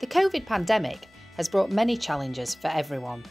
The COVID pandemic has brought many challenges for everyone.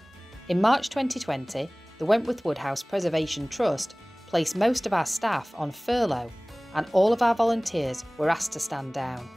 In March 2020, the Wentworth Woodhouse Preservation Trust placed most of our staff on furlough and all of our volunteers were asked to stand down.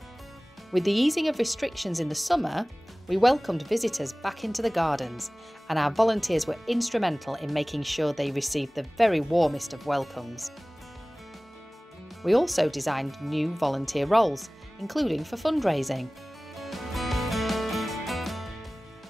With the easing of restrictions in the summer, we welcomed visitors back into the gardens and our volunteers were instrumental in making sure they received the very warmest of welcomes. We also designed new volunteer roles, including for fundraising.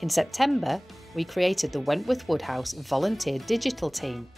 In September, we created the Wentworth Woodhouse Volunteer Digital Team.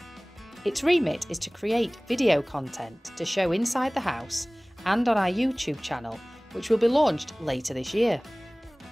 Its remit is to create video content to show inside the house and on our YouTube channel, which will be launched later this year.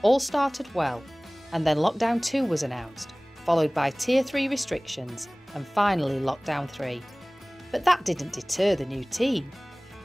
All started well, and then Lockdown 2 was announced, followed by Tier 3 restrictions, and finally Lockdown 3. But that didn't deter the new team.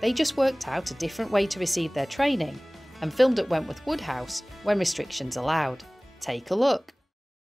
They just worked out a different way to receive their training and filmed at Wentworth Woodhouse when restrictions allowed. Take a look.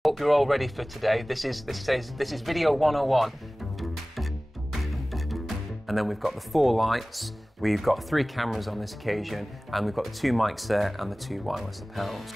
Hope you're all ready for today. This is this says this is video 101. And then we've got the four lights, we've got three cameras on this occasion, and we've got the two mics there and the two wireless lapels.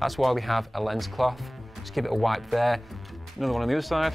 That's why we have a lens cloth. Just give it a wipe there. Another one on the other side.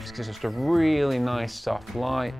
This gives us a really nice soft light.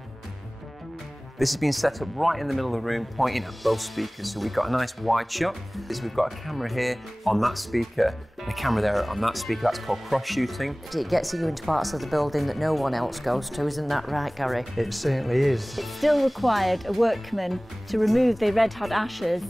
This has been set up right in the middle of the room, pointing at both speakers. So we've got a nice wide shot. We've got a camera here on that speaker, and a camera there on that speaker. That's called cross shooting. It gets you into parts of the building that no one else goes to, isn't that right, Gary? It certainly is. It still required a workman to remove the red hot ashes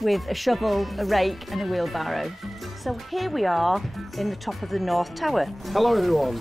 with a shovel, a rake and a wheelbarrow. So here we are in the top of the North Tower. Hello everyone,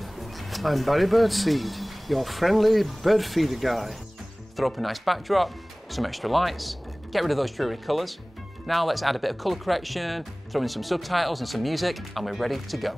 I'm Barry Birdseed, your friendly bird feeder guy. Throw up a nice backdrop, some extra lights, get rid of those dreary colours. Now let's add a bit of colour correction, throw in some subtitles and some music, and we're ready to go.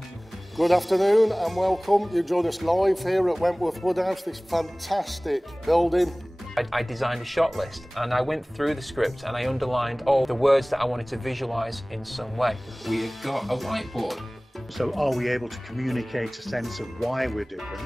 Good afternoon and welcome. You join us live here at Wentworth Woodhouse, this fantastic building. I, I designed a shot list and I went through the script and I underlined all the words that I wanted to visualise in some way. We've got a whiteboard so are we able to communicate a sense of why we're different?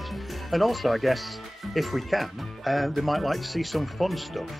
And also, I guess, if we can, uh, they might like to see some fun stuff.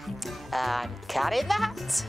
I'm carrying that.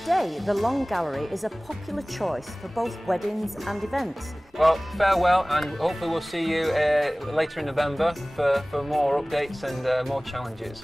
Today, the Long Gallery is a popular choice for both weddings and events. Well, farewell, and hopefully we'll see you uh, later in November for, for more updates and uh, more challenges.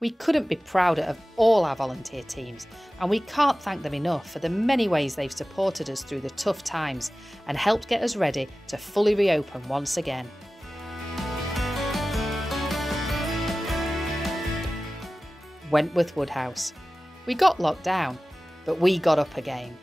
We couldn't be prouder of all our volunteer teams, and we can't thank them enough for the many ways they've supported us through the tough times and helped get us ready to fully reopen once again. Wentworth Woodhouse. We got locked down, but we got up again.